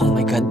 Oh my God,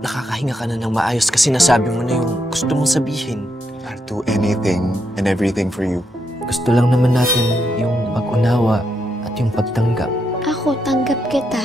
nakakahinga ka na ng maayos kasi nasabi mo na yung gusto mong sabihin. I'll do anything and everything for you. Gusto lang naman natin yung pag-unawa at yung pagtanggap. Ako, tanggap kita.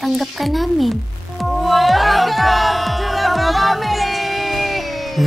Tanggap ka namin.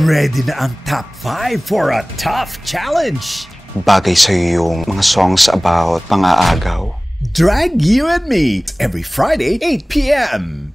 Ready na ang top 5 for a tough challenge. Bagay sa'yo yung mga songs about pangaagaw. Drag You and Me every Friday, 8 p.m.